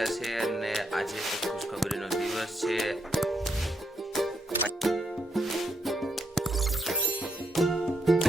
રહ્યા છે અને આજે એક ખુશખબરીનો દિવસ છે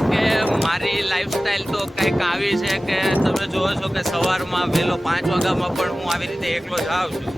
કે મારી લાઈફસ્ટાઈલ તો કંઈક આવી છે કે તમે જુઓ છો કે સવારમાં વહેલો પાંચ વાગ્યામાં પણ હું આવી રીતે એકલો જાઉં છું.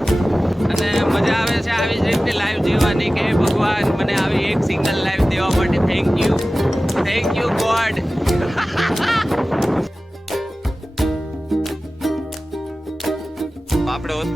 અને મજા આવે છે આવી જ રીતની લાઈફ જીવવાની કે ભગવાન મને આવી એક સિંગલ લાઈફ દેવા માટે thank you thank you God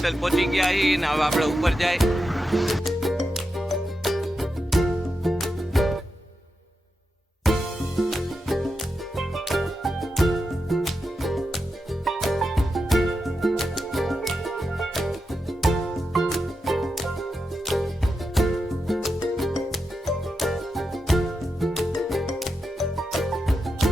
hospital પહોંચી ગયા છીએ ને હવે આપણે ઉપર જાય.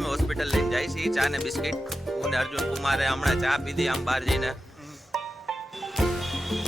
અમે હોસ્પિટલ લઈને જાય છીએ ચા ને બિસ્કિટ. હું ને અર્જુન કુમારે હમણાં ચા પીધી આમ બહાર જઈને.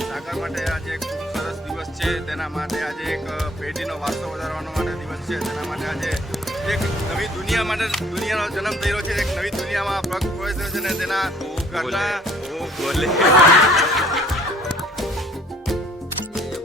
સાગર માટે આજે એક ખૂબ સરસ દિવસ છે. તેના માટે આજે એક પેઢીનો વારસો વધારવાનો માટે દિવસ છે. તેના માટે આજે એક નવી દુનિયા માટે દુનિયાનો જન્મ થઈ રહ્યો છે. એક નવી દુનિયામાં પગ પ્રવેશ છે ને તેના બોલે.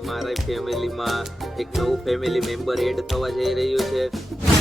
મારા ફેમિલીમાં એક નવું ફેમિલી મેમ્બર એડ થવા જઈ રહ્યું છે.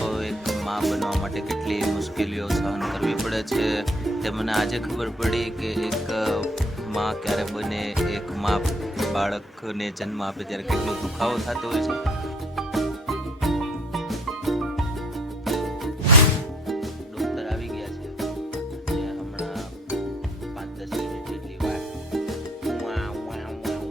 તો એક માં બનવા માટે કેટલી મુશ્કેલીઓ સહન કરવી પડે છે? તે મને આજે ખબર પડી કે એક માં ક્યારે બને, એક માં બાળકને જન્મ આપે ત્યારે કેટલો દુખાવો થતો હોય છે.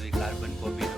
નવી કાર્બન કોપી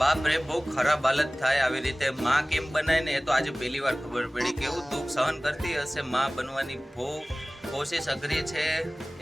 બાપ રે, બહુ ખરાબ હાલત થાય આવી રીતે. માં કેમ બનાય ને, એ તો આજે પહેલી વાર ખબર પડી કેવું દુઃખ સહન કરતી હશે. માં બનવાની બહુ કોશિશ અઘરી છે.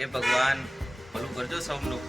એ ભગવાન, ભલું કરજો સૌનું.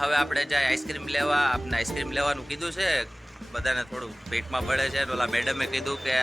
હવે આપણે જાય આઈસ્ક્રીમ લેવા. આપણે આઈસ્ક્રીમ લેવાનું કીધું છે. બધાને થોડું પેટમાં પડે છે. ઓલા મેડમે કીધું કે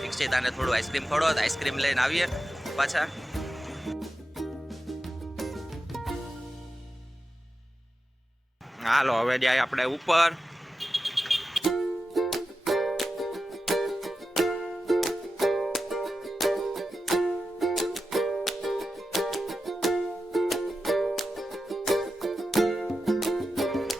દીક્ષિતાને થોડું આઈસ્ક્રીમ ખોડો આઈસ્ક્રીમ લઈને આવીએ પાછા. હાલો, હવે જાય આપણે ઉપર.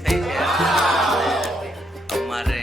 થઈ છે અમારે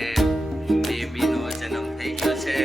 બેબીનો જન્મ થઈ ગયો છે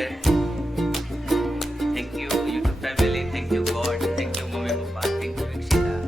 thank you YouTube family thank you god thank you mummy papa thank you Akshita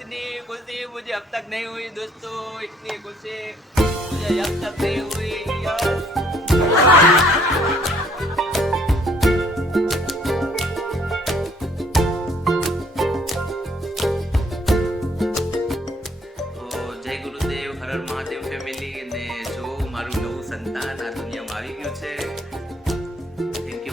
इतनी खुशी मुझे अब तक नहीं हुई दोस्तों इतनी खुशी मुझे अब तक नहीं हुई यार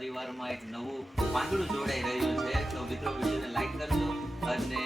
પરિવારમાં એક નવું પાંદડું જોડાઈ રહ્યું છે. તો મિત્રો, વિડીયોને લાઈક કરજો અને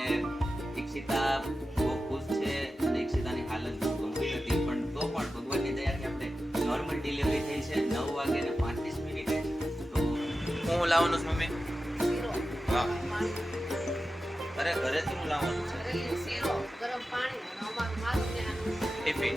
ઈક્ષિતા બહુ ખુશ છે અને ઈક્ષિતાની હાલત ગંભીર હતી. પણ તો પણ ભગવાનની દયાથી આપણે નોર્મલ ડિલિવરી થઈ છે. નવ વાગે ને પાંત્રીસ મિનિટે. તો હું લાવવાનું છું, મમ્મી? હા અરે, ઘરેથી હું લાવવાનું છે. ટિફિન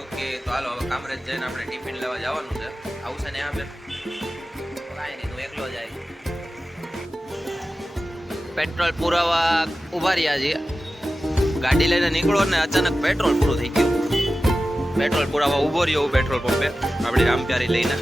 ઓકે તો હાલો, હવે કામરેજ જઈને આપણે ટિફિન લેવા જવાનું છે. આવશે ને આપણે પેટ્રોલ પુરાવા ઊભા રહ્યા છીએ. ગાડી લઈને નીકળો ને અચાનક પેટ્રોલ પૂરું થઈ ગયું. પેટ્રોલ પુરાવા ઊભો રહ્યો, પેટ્રોલ પંપે. આપણી રામપ્યારી લઈને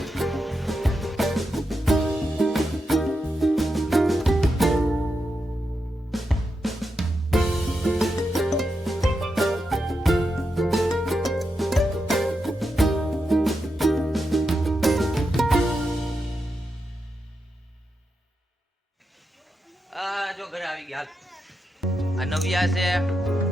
આ નવ્યા છે.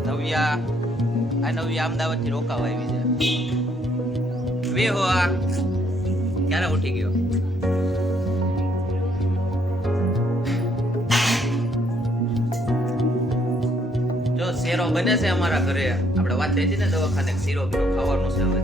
નવ્યા. આ નવ્યા અમદાવાદથી રોકાવા આવી છે. વે હો આ. ક્યારે ઉઠી ગયો? જો શેરો બને છે અમારા ઘરે. આપણે વાત થઈ હતી ને દવાખાને શીરો બીરો ખાવાનું છે હવે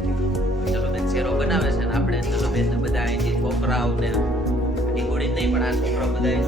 ચલો બેન, શેરો બનાવે છે ને આપણે. ચલો બેન બધા અહીંથી છોકરાઓને ટીંગોડી નહીં પણ આ છોકરા બધા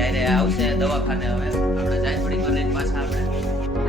આપણી આવશે દવાખાને હવે આપણે જાય થોડી વાર રહીને પાછા આપણે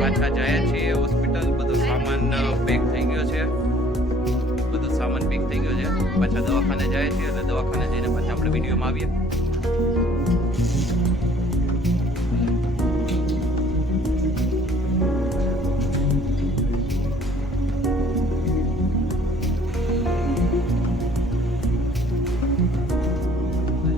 પાછા જાય છીએ હોસ્પિટલ બધો સામાન પેક થઈ ગયો છે બધો સામાન પેક થઈ ગયો છે પાછા દવાખાને જાય છીએ, અને દવાખાને જઈને પાછા આપણે વિડીયોમાં આવીએ.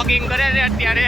નવિયા કરે છે અત્યારે.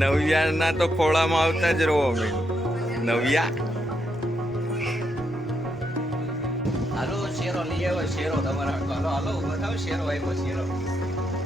નવિયાના તો ખોળામાં આવતા જ રહો અમે. નવિયા? શેરો આવ્યો શેરો.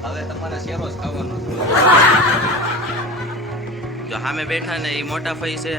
હવે તમારે શેરો જ ખાવાનો જો સામે બેઠા ને એ મોટા ફઈ છે.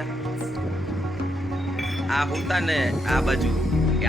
આ હુતા ને આ બાજુ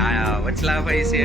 આ વચલા ફઈ છે.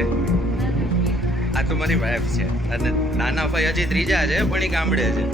આ તો મારી વાઈફ છે. અને નાના ફઈ હજી ત્રીજા છે, પણ એ ગામડે છે.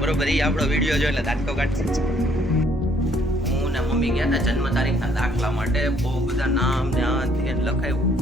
બરોબર એ આપણો વીડિયો જોઈ એટલે દાંત કાઢશે. હું ને મમ્મી ગયા હતા જન્મ તારીખના દાખલા માટે બહુ બધા નામ ને આ લખાયું.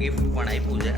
ગિફ્ટ પણ આપ્યું છે.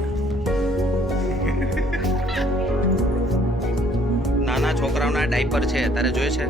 નાના છોકરાઓના ડાયપર છે તારે જોઈએ છે.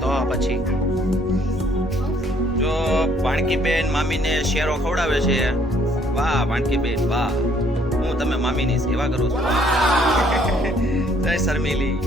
તો પછી. જો ભાણકીબેન મામીને શેરો ખવડાવે છે. વાહ ભાણકીબેન વાહ. હું તમે મામીની સેવા કરું છું. જય શર્મિલી.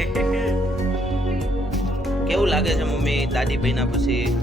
કેવું લાગે છે મમ્મી દાદી બહેના પછી?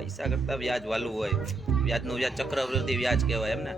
પૈસા કરતા વ્યાજ વાલું હોય. વ્યાજનું વ્યાજ ચક્રવૃદ્ધિ વ્યાજ કહેવાય એમ ને?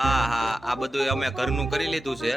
હા હા આ બધું અમે ઘરનું કરી લીધું છે.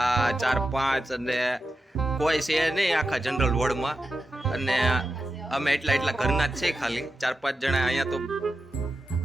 આ ચાર પાંચ અને કોઈ છે નહીં આખા જનરલ વોર્ડમાં. અને અમે એટલા એટલા ઘરના જ છે ખાલી. ચાર પાંચ જણા અહીંયા તો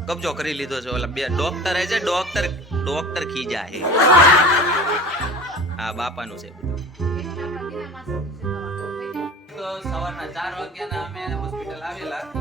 કબજો કરી લીધો છે. ઓલા બે ડોક્ટર છે ડોક્ટર ડોક્ટર ખીજા છે. હા બાપાનું છે બધું. સવારના ચાર વાગ્યાના અમે હોસ્પિટલ આવેલા. આ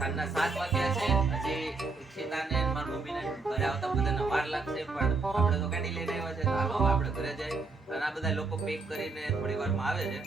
સાંજના સાત વાગ્યા છે. હજી ઈચ્છિતાને ને મારા મમ્મીને ઘરે આવતા બધાને વાર લાગશે, પણ આપણે તો ગાડી લઈને આવ્યા છે. હાલો આપણે ઘરે જાય અને આ બધા લોકો પેક કરીને થોડી વારમાં આવે છે.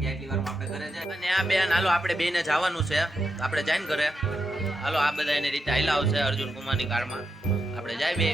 કે એટલી વારમાં આપણે ઘરે જાય અને આ બેન, હાલો, આપણે બેને જવાનું છે. આપણે આપણે જઈને ઘરે. હાલો, આ બધા એની રીતે હાલ્યા આવશે અર્જુન કુમારની કારમાં. આપણે જાય બે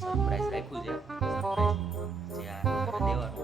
સરપ્રાઈઝ રાખ્યું છે.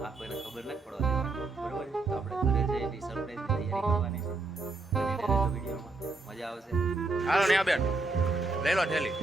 આ કોઈને ખબર નથી પડવા બરોબર? તો આપણે ઘરે જઈને એની તૈયારી કરવાની બની મજા આવશે. હાલો ને બેન. લઈ લો થેલી.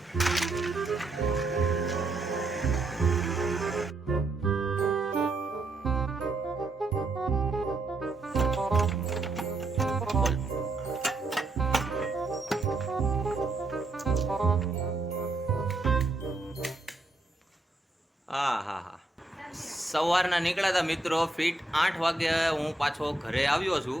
સવારના નીકળ્યા હતા મિત્રો ફીટ આઠ વાગે હું પાછો ઘરે આવ્યો છું.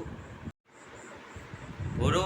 બોલો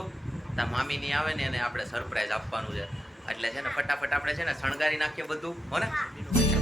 તા મામીની આવે ને એને આપણે સરપ્રાઈઝ આપવાનું છે. એટલે છે ને ફટાફટ આપણે છે ને શણગારી નાખીએ બધું હો ને?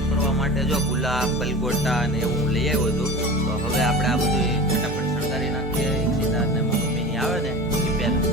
કરવા માટે જો ગુલાબ કલગોટા ને હું લઈ આવ્યો છું. તો હવે આપણે આ બધું ફટાફટ શણગારી નાખીએ. ઈક્ષિતા ને મમ્મીની આવે ને એ પહેલા.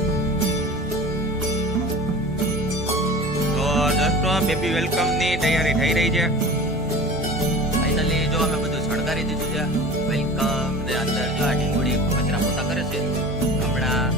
તો બેબી વેલકમની તૈયારી થઈ રહી છે. શણગારી દીધું છે વેલકમ ને અંદર જો આ ઢીંગુડી કચરા પોતા કરે છે. હમણાં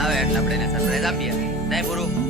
આવે એટલે આપણે એને સરપ્રાઈઝ આપીએ. નહીં, પૂરું.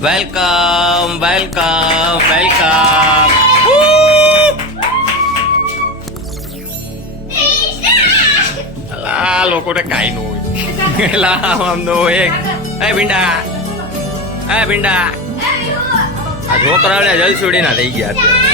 વેલકમ વેલકમ વેલકમ આ લોકોને કાંઈ નું હોય એલા આમ નો એ ભીંડા એ ભીંડા આ છોકરાઓને જલસુડીના થઈ ગયા અત્યારે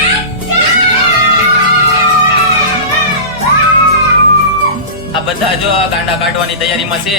આ બધા જો આ ગાંડા કાઢવાની તૈયારીમાં છે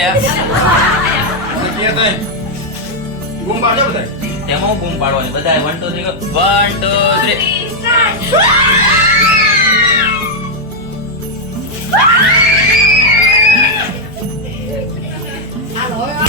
તેમાં બૂમ પાડવાની? બધા one two three one two three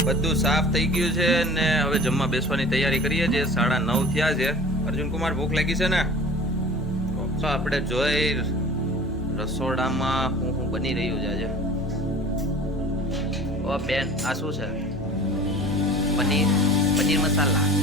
બધું સાફ થઈ ગયું છે ને હવે જમવા બેસવાની તૈયારી કરીએ છીએ. સાડા નવ થયા છે. અર્જુન કુમાર, ભૂખ લાગી છે ને? તો આપણે જોઈ રસોડામાં હું હું બની રહ્યું છે આજે. ઓ બેન, આ શું છે? પનીર પનીર મસાલા.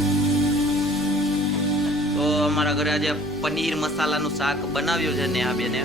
તો અમારા ઘરે આજે પનીર મસાલાનું શાક બનાવ્યું છે નેહા બેને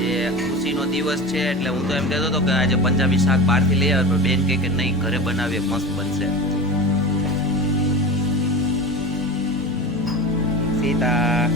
જે ખુશીનો દિવસ છે એટલે હું તો એમ કહેતો હતો કે આજે પંજાબી શાક બહારથી લઈ આવે પણ બેન કહે કે નહીં ઘરે બનાવીએ મસ્ત બનશે. સીતા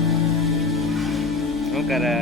શું કરે?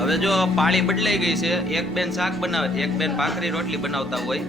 હવે જો પાળી બદલાઈ ગઈ છે એક બેન શાક બનાવે છે, એક બેન ભાખરી રોટલી બનાવતા હોય.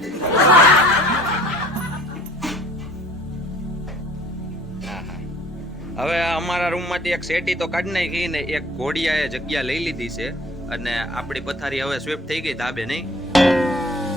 હવે અમારા રૂમમાંથી એક સેટી તો કાઢી નાખી ને એક ઘોડિયાએ જગ્યા લઈ લીધી છે અને આપણી પથારી હવે સ્વિફ્ટ થઈ ગઈ, ધાબે નહીં.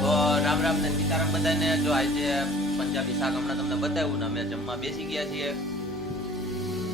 તો રામ રામ ને સીતારામ બધાને, જો આજે પંજાબી શાક હમણાં તમને બતાવ્યું ને અમે જમવા બેસી ગયા છીએ.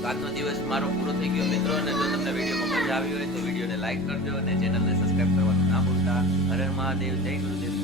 આજનો દિવસ મારો પૂરો થઈ ગયો મિત્રો, અને જો તમને વિડીયોમાં મજા આવી હોય તો વિડીયોને લાઈક કરજો અને ચેનલને સબસ્ક્રાઈબ કરવાનું ના ભૂલતા. હર મહાદેવ, જય ગુરુદેવ.